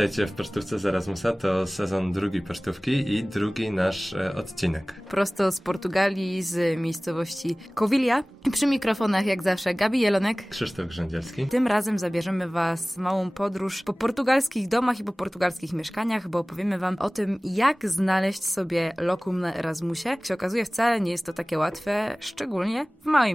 Witajcie w Pocztówce z Erasmusa. To sezon drugi Pocztówki i drugi nasz e, odcinek. Prosto z Portugalii, z miejscowości Covilha. Przy mikrofonach jak zawsze Gabi Jelonek. Krzysztof Grzędzielski. Tym razem zabierzemy Was małą podróż po portugalskich domach i po portugalskich mieszkaniach, bo opowiemy Wam o tym, jak znaleźć sobie lokum na Erasmusie. Jak się okazuje, wcale nie jest to takie łatwe, szczególnie w małej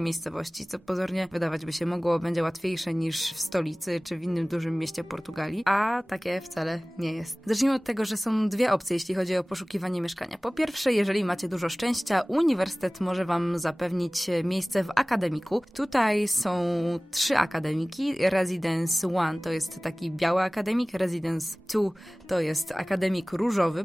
miejscowości, co pozornie wydawać by się mogło będzie łatwiejsze niż w stolicy czy w innym dużym mieście Portugalii, a takie wcale nie jest. Zacznijmy od tego, że są dwie opcje, jeśli chodzi o poszukiwanie mieszkania. Po pierwsze, jeżeli macie dużo szczęścia, uniwersytet może Wam zapewnić miejsce w akademiku. Tutaj są trzy akademiki. Residence One to jest taki biały akademik, Residence Two to jest akademik różowy,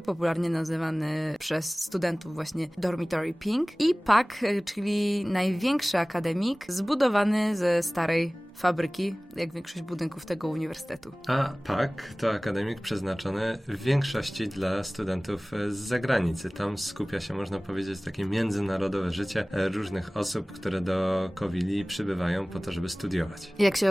popularnie nazywany przez studentów właśnie Dormitory Pink i PAK, czyli największy akademik zbudowany ze starej fabryki, jak większość budynków tego uniwersytetu. A PAK to akademik przeznaczony w większości dla studentów z zagranicy. Tam skupia się, można powiedzieć, takie międzynarodowe życie różnych osób, które do Kowili przybywają po to, żeby studiować. Jak się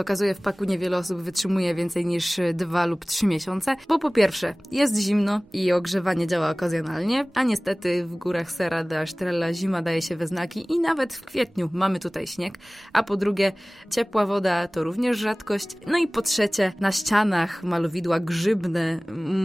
okazuje, w PAKu niewiele osób wytrzymuje więcej niż dwa lub trzy miesiące, bo po pierwsze jest zimno i ogrzewanie działa okazjonalnie, a niestety w górach Serra de Estrella zima daje się we znaki i nawet w kwietniu mamy tutaj śnieg, a po drugie ciepła woda to również rzadkość. No i po trzecie, na ścianach malowidła grzybne,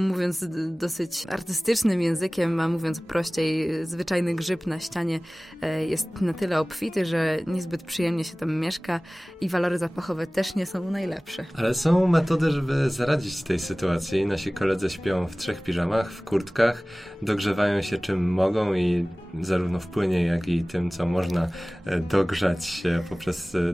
mówiąc dosyć artystycznym językiem, a mówiąc prościej, zwyczajny grzyb na ścianie e, jest na tyle obfity, że niezbyt przyjemnie się tam mieszka i walory zapachowe też nie są najlepsze. Ale są metody, żeby zaradzić tej sytuacji. Nasi koledzy śpią w trzech piżamach, w kurtkach, dogrzewają się czym mogą i zarówno w płynie, jak i tym, co można e, dogrzać poprzez e,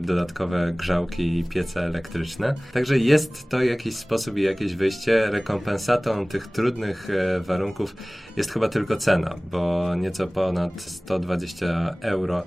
dodatkowe grzałki i piece elektryczne. Także jest to jakiś sposób i jakieś wyjście. Rekompensatą tych trudnych e, warunków jest chyba tylko cena, bo nieco ponad 120 euro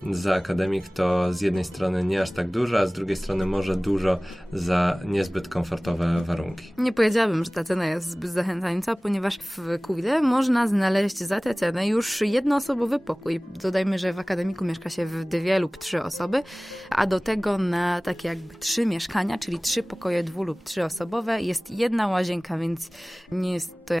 za akademik to z jednej strony nie aż tak dużo, a z drugiej strony może dużo za niezbyt komfortowe warunki. Nie powiedziałabym, że ta cena jest zbyt zachęcająca, ponieważ w Kuwile można znaleźć za tę cenę już jednoosobowy pokój. Dodajmy, że w akademiku mieszka się w dwie lub trzy osoby, a do tego na takie jakby trzy mieszkania, czyli trzy pokoje dwu lub trzyosobowe jest jedna łazienka, więc nie jest to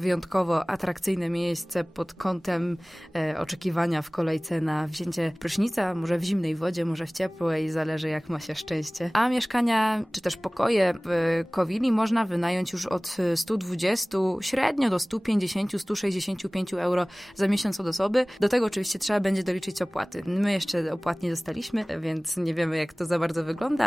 wyjątkowo atrakcyjne miejsce pod kątem e, oczekiwania w kolejce na wzięcie prysznica, może w zimnej wodzie, może w ciepłej, zależy jak ma się szczęście. A mieszkania, czy też pokoje w Kowili można wynająć już od 120, średnio do 150-165 euro za miesiąc od osoby. Do tego oczywiście trzeba będzie doliczyć opłaty. My jeszcze opłat nie dostaliśmy, więc nie wiemy jak to za bardzo wygląda,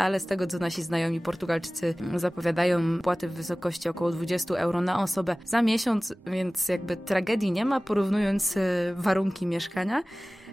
ale z tego co nasi znajomi Portugalczycy zapowiadają, płaty w wysokości około 20 euro na osobę za miesiąc, więc jakby tragedii nie ma porównując e, warunki mieszkania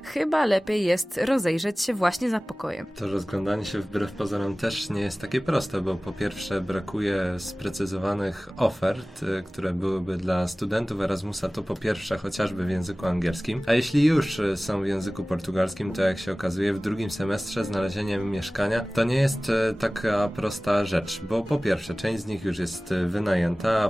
chyba lepiej jest rozejrzeć się właśnie za pokojem. To rozglądanie się wbrew pozorom też nie jest takie proste, bo po pierwsze brakuje sprecyzowanych ofert, y, które byłyby dla studentów Erasmusa, to po pierwsze chociażby w języku angielskim, a jeśli już y, są w języku portugalskim, to jak się okazuje w drugim semestrze znalezienie mieszkania to nie jest y, taka prosta rzecz, bo po pierwsze część z nich już jest wynajęta, a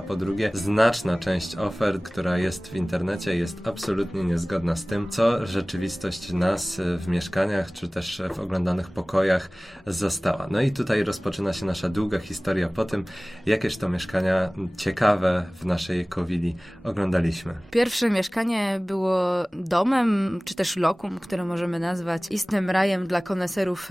po drugie znaczna część ofert, która jest w internecie jest absolutnie niezgodna z tym, co rzeczywiście rzeczywistość nas w mieszkaniach, czy też w oglądanych pokojach została. No i tutaj rozpoczyna się nasza długa historia po tym, jakież to mieszkania ciekawe w naszej Kowili oglądaliśmy. Pierwsze mieszkanie było domem, czy też lokum, które możemy nazwać istnym rajem dla koneserów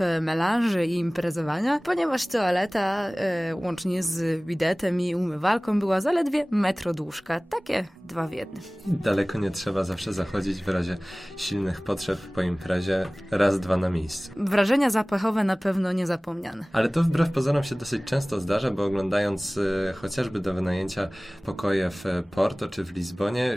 e, melanży i imprezowania, ponieważ toaleta e, łącznie z bidetem i umywalką była zaledwie metro dłużka. Takie dwa w jednym. Daleko nie trzeba zawsze zachodzić w razie silnych potrzeb potrzeb po imprezie raz, dwa na miejscu. Wrażenia zapachowe na pewno niezapomniane. Ale to wbrew pozorom się dosyć często zdarza, bo oglądając y, chociażby do wynajęcia pokoje w Porto czy w Lizbonie,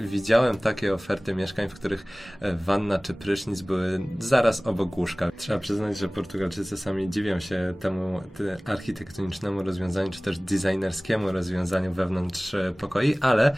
widziałem takie oferty mieszkań, w których y, wanna czy prysznic były zaraz obok łóżka. Trzeba przyznać, że Portugalczycy sami dziwią się temu architektonicznemu rozwiązaniu, czy też designerskiemu rozwiązaniu wewnątrz y, pokoi, ale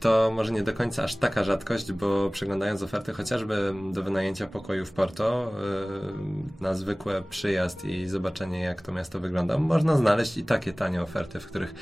to może nie do końca aż taka rzadkość, bo przeglądając oferty chociażby do wynajęcia pokoju w Porto yy, na zwykły przyjazd i zobaczenie jak to miasto wygląda, można znaleźć i takie tanie oferty, w których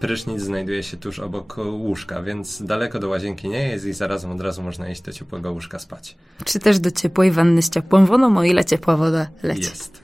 prysznic znajduje się tuż obok łóżka, więc daleko do łazienki nie jest i zarazem od razu można iść do ciepłego łóżka spać. Czy też do ciepłej wanny z ciepłą wodą, o ile ciepła woda leci. Jest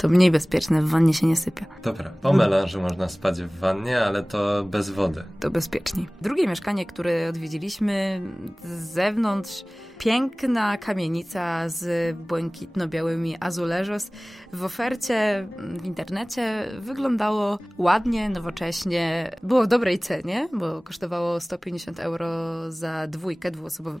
to mniej bezpieczne, w wannie się nie sypia. Dobra, po melanżu można spać w wannie, ale to bez wody. To bezpieczniej. Drugie mieszkanie, które odwiedziliśmy z zewnątrz, piękna kamienica z błękitno-białymi azulejos. W ofercie w internecie wyglądało ładnie, nowocześnie. Było w dobrej cenie, bo kosztowało 150 euro za dwójkę, dwuosobowy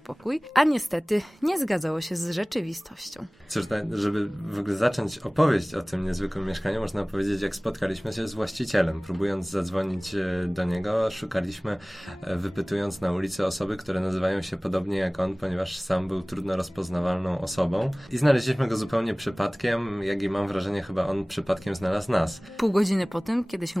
pokój, a niestety nie zgadzało się z rzeczywistością. Cóż, żeby w ogóle zacząć opowieść o tym niezwykłym mieszkaniu, można powiedzieć, jak spotkaliśmy się z właścicielem. Próbując zadzwonić e, do niego, szukaliśmy, e, wypytując na ulicy osoby, które nazywają się podobnie jak on, ponieważ sam był trudno rozpoznawalną osobą. I znaleźliśmy go zupełnie przypadkiem, jak i mam wrażenie, chyba on przypadkiem znalazł nas. Pół godziny po tym, kiedy się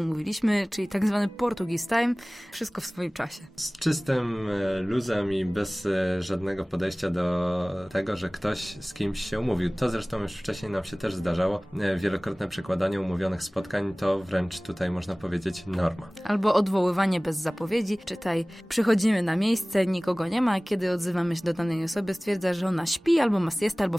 umówiliśmy, czyli tak zwany Portuguese Time, wszystko w swoim czasie. Z czystym e, luzem i bez żadnego podejścia do tego, że ktoś z kimś się umówił. To zresztą już wcześniej nam się też zdarzało. Wielokrotne przekładanie umówionych spotkań to wręcz tutaj można powiedzieć norma. Albo odwoływanie bez zapowiedzi, czytaj przychodzimy na miejsce, nikogo nie ma, kiedy odzywamy się do danej osoby, stwierdza, że ona śpi albo ma siestę, albo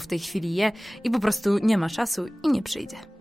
w tej chwili je i po prostu nie ma czasu i nie przyjdzie.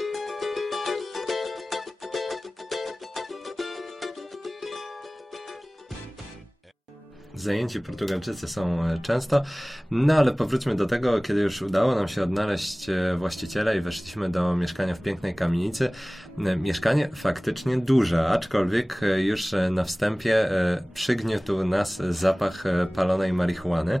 Zajęci Portugalczycy są e, często. No ale powróćmy do tego, kiedy już udało nam się odnaleźć e, właściciela i weszliśmy do mieszkania w pięknej kamienicy. E, mieszkanie faktycznie duże, aczkolwiek już na wstępie przygniótł nas zapach palonej marihuany,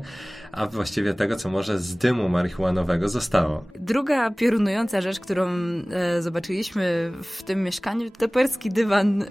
a właściwie tego, co może z dymu marihuanowego zostało. Druga piorunująca rzecz, którą zobaczyliśmy w tym mieszkaniu, to perski dywan,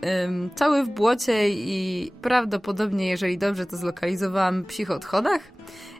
cały w błocie i prawdopodobnie, jeżeli dobrze to zlokalizowałam, psich odchodach.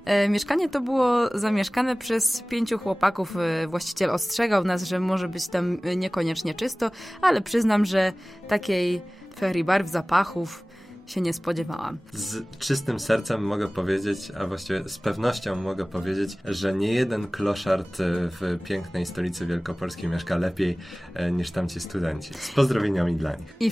E, mieszkanie to było zamieszkane przez pięciu chłopaków. E, właściciel ostrzegał nas, że może być tam niekoniecznie czysto, ale przyznam, że takiej ferii barw, zapachów, się nie spodziewałam. Z czystym sercem mogę powiedzieć, a właściwie z pewnością mogę powiedzieć, że nie jeden kloszard w pięknej stolicy Wielkopolskiej mieszka lepiej e, niż tamci studenci. Z pozdrowieniami dla nich. I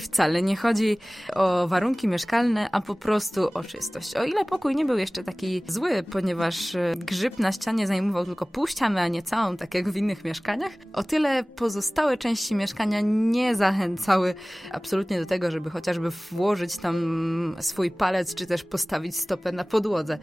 wcale nie chodzi o warunki mieszkalne, a po prostu o czystość. O ile pokój nie był jeszcze taki zły, ponieważ e, grzyb na ścianie zajmował tylko pół ściany, a nie całą, tak jak w innych mieszkaniach, o tyle pozostałe części mieszkania nie zachęcały absolutnie do tego, żeby chociażby włożyć tam swój palec, czy też postawić stopę na podłodze.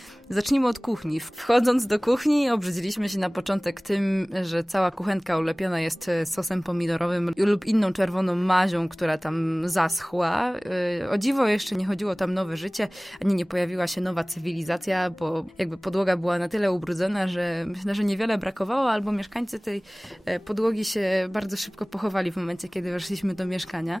Zacznijmy od kuchni. Wchodząc do kuchni, obrzydziliśmy się na początek tym, że cała kuchenka ulepiona jest e, sosem pomidorowym lub inną czerwoną mazią, która tam zaschła. E, o dziwo jeszcze nie chodziło tam nowe życie, ani nie pojawiła się nowa cywilizacja, bo jakby podłoga była na tyle ubrudzona, że myślę, że niewiele brakowało, albo mieszkańcy tej e, podłogi się bardzo szybko pochowali w momencie, kiedy weszliśmy do mieszkania.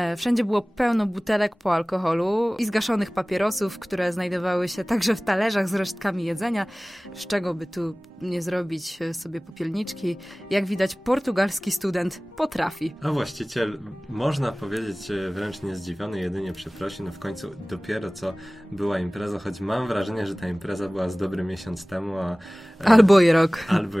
Wszędzie było pełno butelek po alkoholu i zgaszonych papierosów, które znajdowały się także w talerzach z resztkami jedzenia, z czego by tu nie zrobić sobie popielniczki. Jak widać, portugalski student potrafi. A właściciel, można powiedzieć, e, wręcz niezdziwiony, jedynie przeprosi, no w końcu dopiero co była impreza, choć mam wrażenie, że ta impreza była z dobry miesiąc temu, a... E, albo i rok. Albo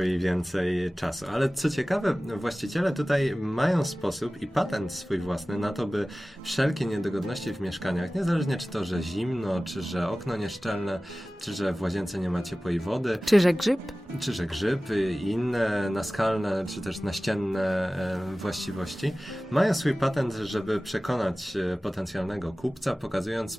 i więcej czasu. Ale co ciekawe, właściciele tutaj mają sposób i patent swój własny na to, by wszelkie niedogodności w mieszkaniach, niezależnie czy to, że zimno, czy że okno nieszczelne, czy że w łazience nie ma ciepłej wody. Czy że grzyb? Czy że grzyb i inne naskalne, czy też naścienne e, właściwości. Mają swój patent, żeby przekonać e, potencjalnego kupca, pokazując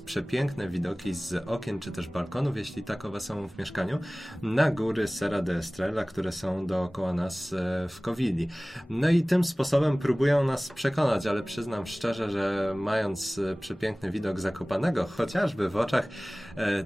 przepiękne widoki z okien, czy też balkonów, jeśli takowe są w mieszkaniu, na góry Serra de Estrella, które są dookoła nas e, w Cowili. No i tym sposobem próbują nas przekonać, ale przyznam szczerze, że mając przepiękny widok Zakopanego, chociażby w oczach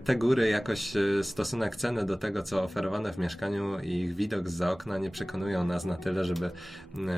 te góry jakoś stosunek ceny do tego, co oferowane w mieszkaniu i ich widok z za okna nie przekonują nas na tyle, żeby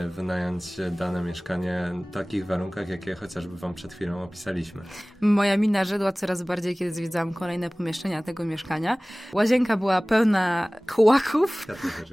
wynająć dane mieszkanie w takich warunkach, jakie chociażby Wam przed chwilą opisaliśmy. Moja mina żedła coraz bardziej, kiedy zwiedzałam kolejne pomieszczenia tego mieszkania. Łazienka była pełna kłaków,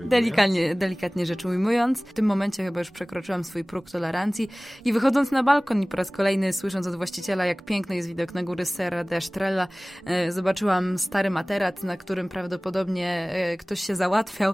delikatnie, delikatnie rzecz ujmując. W tym momencie chyba już przekroczyłam swój próg tolerancji i wychodząc na balkon i po raz kolejny słysząc od właściciela, jak piękny jest widok na góry Serra de Estrella, e, zobaczyłam stary materac, na którym prawdopodobnie e, ktoś się załatwiał.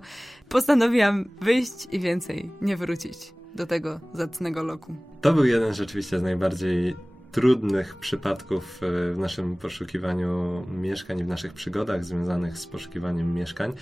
Postanowiłam wyjść i więcej nie wrócić do tego zacnego loku. To był jeden rzeczywiście z najbardziej trudnych przypadków e, w naszym poszukiwaniu mieszkań, w naszych przygodach związanych z poszukiwaniem mieszkań.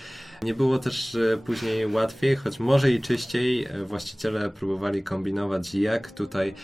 Nie było też e, później łatwiej, choć może i czyściej. E, właściciele próbowali kombinować, jak tutaj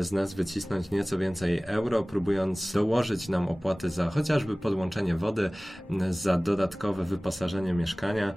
z nas wycisnąć nieco więcej euro, próbując dołożyć nam opłaty za chociażby podłączenie wody, za dodatkowe wyposażenie mieszkania,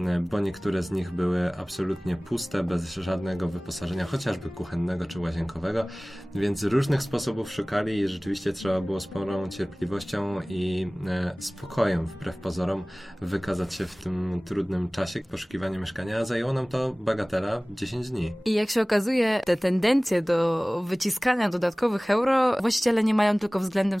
bo niektóre z nich były absolutnie puste, bez żadnego wyposażenia, chociażby kuchennego czy łazienkowego, więc różnych sposobów szukali i rzeczywiście trzeba było sporą cierpliwością i e, spokojem, wbrew pozorom, wykazać się w tym trudnym czasie poszukiwania mieszkania, a zajęło nam to bagatela 10 dni. I jak się okazuje, te tendencje do wyciskania dodatkowych euro właściciele nie mają tylko względem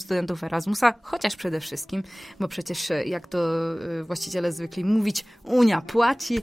studentów Erasmusa, chociaż przede wszystkim, bo przecież e, jak to e, właściciele zwykli mówić, Unia płaci,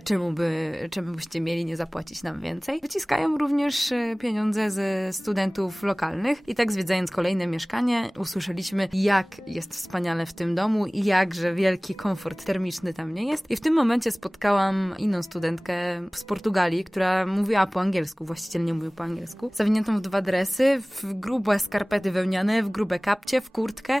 czemu, by, czemu byście mieli nie zapłacić nam więcej. Wyciskają również pieniądze ze studentów lokalnych i tak zwiedzając kolejne mieszkanie, usłyszeliśmy, jak jest wspaniale w tym domu i jakże wielki komfort termiczny tam nie jest. I w tym momencie spotkałam inną studentkę z Portugalii, która mówiła po angielsku, właściciel nie mówił po angielsku, zawiniętą w dwa dresy, w grube skarpety wełniane, w grube kapcie, w kurtkę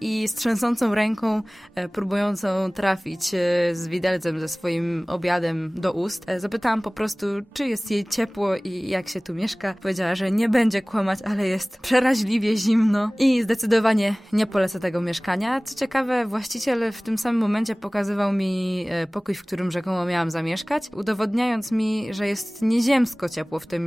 i z trzęsącą ręką, e, próbującą trafić e, z widelcem ze swoim obiadem do ust. E, zapytałam po prostu, czy jest jej ciepło i jak się tu mieszka. Powiedziała, że nie będzie kłamać, ale jest przeraźliwie zimno i zdecydowanie nie polecę tego mieszkania. Co ciekawe, właściciel w tym samym momencie pokazywał mi e, pokój, w którym rzekomo miałam zamieszkać, udowodniając mi, że jest nieziemsko ciepło w tym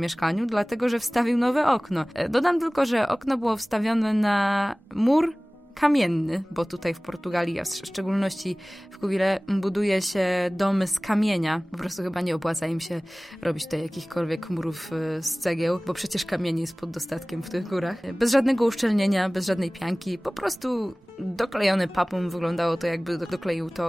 mieszkaniu, dlatego że wstawił nowe okno. E, dodam tylko, że okno było wstawione na mur kamienny, bo tutaj w Portugalii, a w szczególności w Kuwile, buduje się domy z kamienia. Po prostu chyba nie opłaca im się robić tutaj jakichkolwiek murów e, z cegieł, bo przecież kamień jest pod dostatkiem w tych górach. Bez żadnego uszczelnienia, bez żadnej pianki, po prostu doklejony papą, wyglądało to jakby dokleił to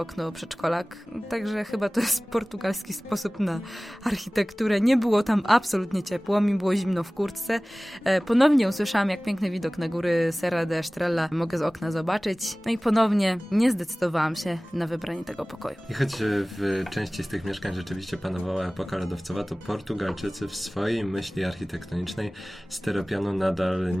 okno przedszkolak, także chyba to jest portugalski sposób na architekturę. Nie było tam absolutnie ciepło, mi było zimno w kurtce. E, ponownie usłyszałam, jak piękny widok na góry Serra de Estrella mogę z okna zobaczyć, no i ponownie nie zdecydowałam się na wybranie tego pokoju. I choć w części z tych mieszkań rzeczywiście panowała epoka lodowcowa, to Portugalczycy w swojej myśli architektonicznej styropianu nadal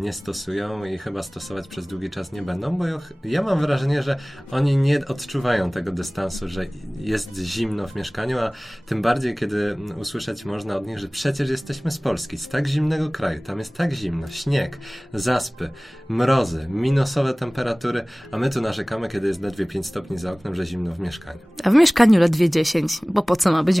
nie stosują i chyba stosować przez długi czas nie będą, bo ja mam wrażenie, że oni nie odczuwają tego dystansu, że jest zimno w mieszkaniu, a tym bardziej, kiedy usłyszeć można od nich, że przecież jesteśmy z Polski, z tak zimnego kraju, tam jest tak zimno, śnieg, zaspy, mrozy, minusowe temperatury, a my tu narzekamy, kiedy jest ledwie 5 stopni za oknem, że zimno w mieszkaniu. A w mieszkaniu ledwie 10, bo po co ma być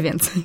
więcej?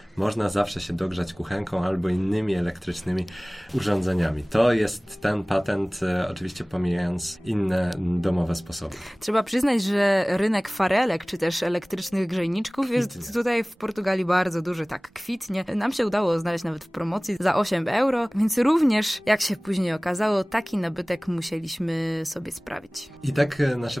Można zawsze się dogrzać kuchenką albo innymi elektrycznymi urządzeniami. To jest ten patent, e, oczywiście pomijając inne domowe sposoby. Trzeba przyznać, że rynek farelek czy też elektrycznych grzejniczków kwitnie. jest tutaj w Portugalii bardzo duży, tak kwitnie. Nam się udało znaleźć nawet w promocji za 8 euro, więc również, jak się później okazało, taki nabytek musieliśmy sobie sprawić. I tak e, nasze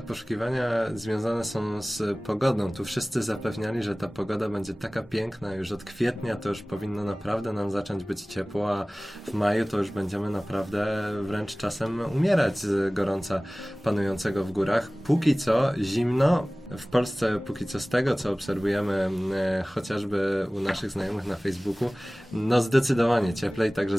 poszukiwania związane są z pogodą. Tu wszyscy zapewniali, że ta pogoda będzie taka piękna już od kwietnia kwietnia to już powinno naprawdę nam zacząć być ciepło, a w maju to już będziemy naprawdę wręcz czasem umierać z gorąca panującego w górach. Póki co zimno, w Polsce póki co z tego, co obserwujemy e, chociażby u naszych znajomych na Facebooku, no zdecydowanie cieplej, także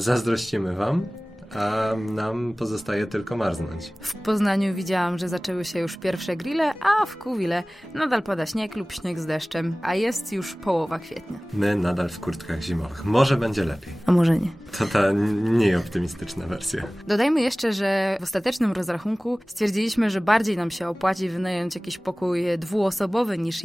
zazdrościmy Wam a nam pozostaje tylko marznąć. W Poznaniu widziałam, że zaczęły się już pierwsze grille, a w Kuwile nadal pada śnieg lub śnieg z deszczem, a jest już połowa kwietnia. My nadal w kurtkach zimowych. Może będzie lepiej. A może nie. To ta mniej optymistyczna wersja. Dodajmy jeszcze, że w ostatecznym rozrachunku stwierdziliśmy, że bardziej nam się opłaci wynająć jakiś pokój dwuosobowy niż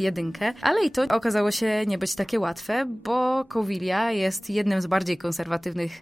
jedynkę, ale i to okazało się nie być takie łatwe, bo Kowilia jest jednym z bardziej konserwatywnych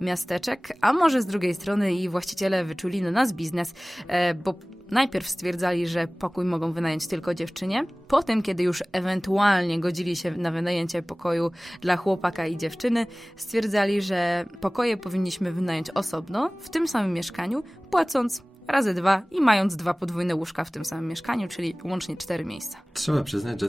miasteczek, a może z drugiej strony i właściciele wyczuli na nas biznes, e, bo Najpierw stwierdzali, że pokój mogą wynająć tylko dziewczynie. Potem, kiedy już ewentualnie godzili się na wynajęcie pokoju dla chłopaka i dziewczyny, stwierdzali, że pokoje powinniśmy wynająć osobno, w tym samym mieszkaniu, płacąc razy dwa i mając dwa podwójne łóżka w tym samym mieszkaniu, czyli łącznie cztery miejsca. Trzeba przyznać, że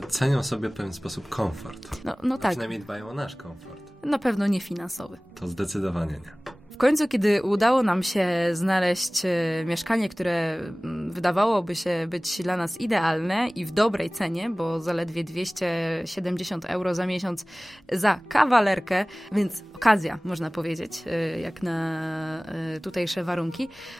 cenią sobie w pewien sposób komfort. No, no tak. Przynajmniej dbają o nasz komfort. Na pewno nie finansowy. To zdecydowanie nie końcu, kiedy udało nam się znaleźć e, mieszkanie, które mm, wydawałoby się być dla nas idealne i w dobrej cenie, bo zaledwie 270 euro za miesiąc za kawalerkę, więc okazja, można powiedzieć, e, jak na e, tutejsze warunki.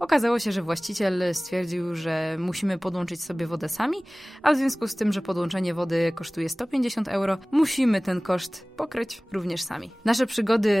Okazało się, że właściciel stwierdził, że musimy podłączyć sobie wodę sami, a w związku z tym, że podłączenie wody kosztuje 150 euro, musimy ten koszt pokryć również sami. Nasze przygody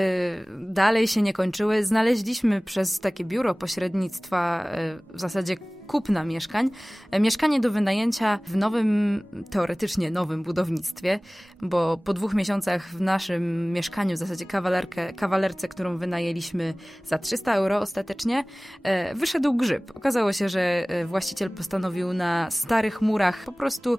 dalej się nie kończyły. Znaleźliśmy przez takie biuro pośrednictwa e, w zasadzie kupna mieszkań. E, mieszkanie do wynajęcia w nowym, teoretycznie nowym budownictwie, bo po dwóch miesiącach w naszym mieszkaniu, w zasadzie kawalerkę, kawalerce, którą wynajęliśmy za 300 euro ostatecznie, e, wyszedł grzyb. Okazało się, że e, właściciel postanowił na starych murach po prostu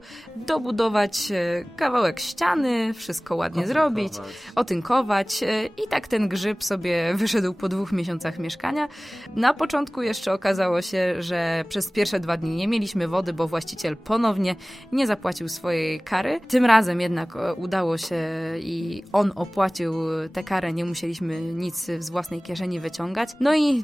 dobudować kawałek ściany, wszystko ładnie otynkować. zrobić, otynkować i tak ten grzyb sobie wyszedł po dwóch miesiącach mieszkania. Na początku jeszcze okazało się, że przez pierwsze dwa dni nie mieliśmy wody, bo właściciel ponownie nie zapłacił swojej kary. Tym razem jednak e, udało się i on opłacił tę karę, nie musieliśmy nic z własnej kieszeni wyciągać. No i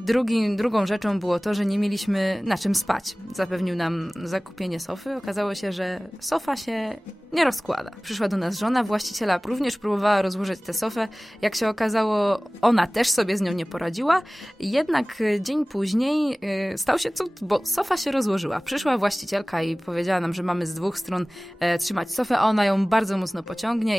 drugi, drugą rzeczą było to, że nie mieliśmy na czym spać. Zapewnił nam zakupienie sofy. Okazało się, że sofa się nie rozkłada. Przyszła do nas żona właściciela, również próbowała rozłożyć tę sofę. Jak się okazało, ona też sobie z nią nie poradziła. Jednak dzień później yy, stał się cud, bo sofa się rozłożyła. Przyszła właścicielka i powiedziała nam, że mamy z dwóch stron e, trzymać sofę, a ona ją bardzo mocno pociągnie.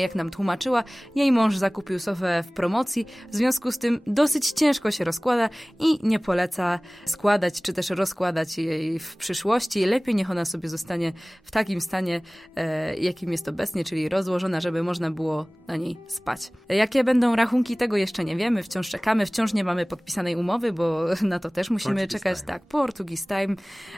Jak nam tłumaczyła, jej mąż zakupił sofę w promocji, w związku z tym dosyć ciężko się rozkłada i nie poleca składać czy też rozkładać jej w przyszłości. Lepiej niech ona sobie zostanie w takim stanie, e, jakim jest obecnie, czyli rozłożona, żeby można było na niej spać. Jakie będą rachunki, tego jeszcze nie wiemy, wciąż czekamy, wciąż nie mamy podpisanej umowy, bo na to też musimy Portuguese czekać. time. Tak, Portuguese Time.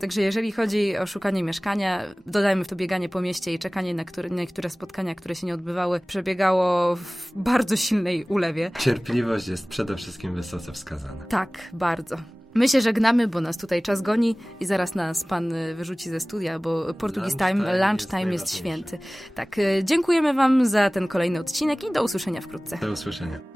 Także jeżeli chodzi o szukanie mieszkania, dodajmy w to bieganie po mieście i czekanie na, które, na niektóre spotkania, które się nie odbywały, przebiegało w bardzo silnej ulewie. Cierpliwość jest przede wszystkim wysoce wskazana. Tak, bardzo. My się żegnamy, bo nas tutaj czas goni i zaraz nas pan y, wyrzuci ze studia, bo Portuguese Time, Lunchtime lunchtime jest jest, święty. Tak, y, dziękujemy wam za ten kolejny odcinek i do usłyszenia wkrótce. Do usłyszenia.